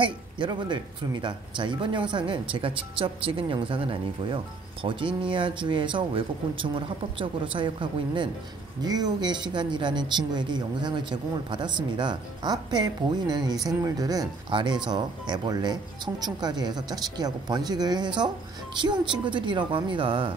하이 여러분들 부릅니다. 자 이번 영상은 제가 직접 찍은 영상은 아니고요. 버지니아주에서 외국 곤충을 합법적으로 사육하고 있는 뉴욕의 시간이라는 친구에게 영상을 제공을 받았습니다. 앞에 보이는 이 생물들은 아래에서 애벌레, 성충까지 해서 짝짓기하고 번식을 해서 키운 친구들이라고 합니다.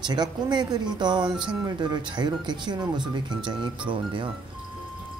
제가 꿈에 그리던 생물들을 자유롭게 키우는 모습이 굉장히 부러운데요.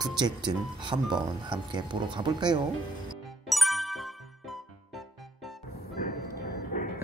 부쨌든 한번 함께 보러 가볼까요?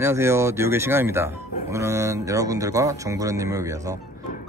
안녕하세요. 뉴욕의 시간입니다. 오늘은 여러분들과 정부르님을 위해서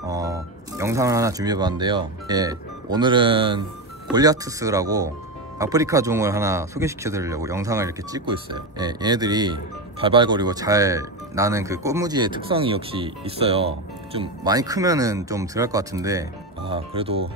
어, 영상을 하나 준비해 봤는데요. 예, 오늘은 골리아투스라고 아프리카 종을 하나 소개시켜 드리려고 영상을 이렇게 찍고 있어요. 예, 얘네들이 발발거리고 잘 나는 그 꽃무지의 특성이 역시 있어요? 좀 많이 크면은 좀 덜할 것 같은데 아 그래도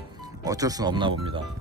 어쩔 수는 없나 봅니다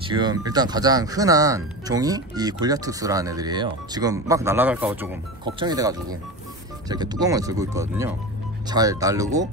지금 일단 가장 흔한 종이 이 골리아투스라는 애들이에요. 지금 막 날아갈까봐 조금 걱정이 돼가지고 제가 이렇게 뚜껑을 들고 있거든요. 잘 날르고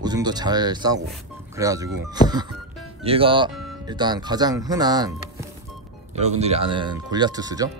오줌도 잘 싸고 그래가지고 얘가 일단 가장 흔한 여러분들이 아는 골리아투스죠?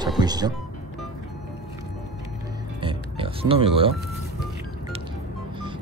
잘 보이시죠? 예, 얘가 순놈이고요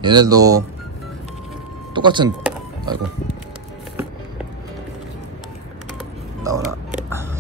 얘네들도 똑같은 아이고. 나오라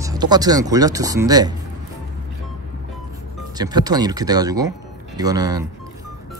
자, 똑같은 골리아투스인데 지금 패턴이 이렇게 돼가지고 이거는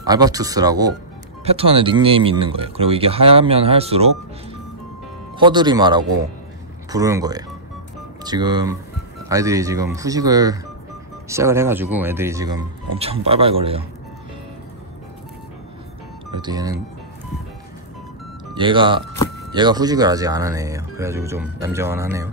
알바투스라고 패턴의 닉네임이 있는 거예요. 그리고 이게 하면 할수록 쿼드리마라고 부르는 거예요. 지금 아이들이 지금 후식을 시작을 해가지고 애들이 지금 엄청 빨빨거려요 그래도 얘는 얘가 얘가 후식을 아직 안 하네요 그래가지고 좀 얌전하네요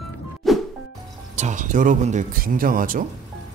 자 여러분들 굉장하죠?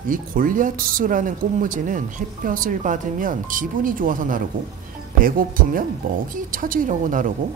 이 골리아투스라는 꽃무지는 햇볕을 받으면 기분이 좋아서 나르고 배고프면 먹이 찾으려고 나르고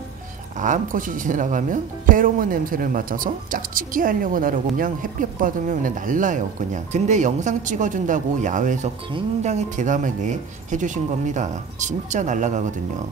암컷이 지나가면 페로몬 냄새를 맡아서 짝짓기 하려고 나르고 그냥 햇볕 받으면 그냥 날라요 그냥. 근데 영상 찍어준다고 야외에서 굉장히 대담하게 해주신 겁니다. 진짜 날라가거든요.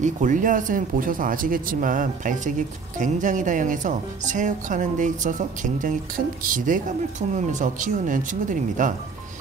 이 골리앗은 보셔서 아시겠지만 발색이 굉장히 다양해서 사육하는 데 있어서 굉장히 큰 기대감을 품으면서 키우는 친구들입니다.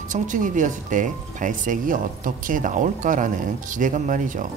성충이 되었을 때 발색이 어떻게 나올까라는 기대감 말이죠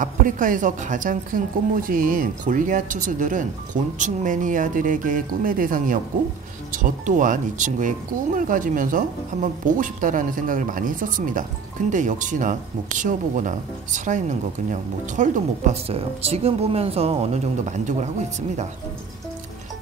아프리카에서 가장 큰 꽃무지인 골리아투스들은 곤충 매니아들에게 꿈의 대상이었고 저 또한 이 친구의 꿈을 가지면서 한번 보고 싶다라는 생각을 많이 했었습니다. 근데 역시나 뭐 키워보거나 살아있는 거 그냥 뭐 털도 못 봤어요. 지금 보면서 어느 정도 만족을 하고 있습니다.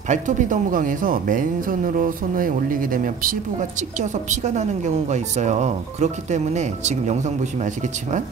발톱이 너무 강해서 맨손으로 손에 올리게 되면 피부가 찢겨서 피가 나는 경우가 있어요. 그렇기 때문에 지금 영상 보시면 아시겠지만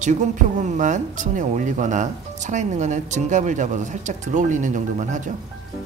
죽은 표본만 손에 올리거나 살아있는 거는 증갑을 잡아서 살짝 들어 올리는 정도만 하죠.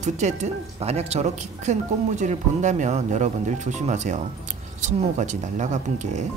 어쨌든 만약 저렇게 큰 꽃무지를 본다면 여러분들 조심하세요. 손모가지 날라가 본 게.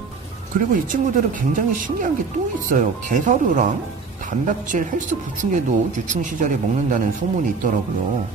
그리고 이 친구들은 굉장히 신기한 게 또 있어요. 게사료랑 단백질 헬스 보충제도 유충 시절에 먹는다는 소문이 있더라고요.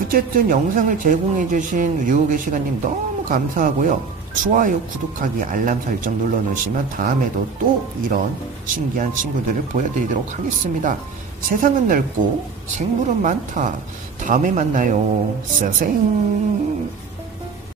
어쨌든 영상을 제공해주신 유혹의 시간님 너무 감사하고요. 좋아요, 구독하기, 알람 설정 눌러놓으시면 다음에도 또 이런 신기한 친구들을 보여드리도록 하겠습니다. 세상은 넓고 생물은 많다. 다음에 만나요. 스생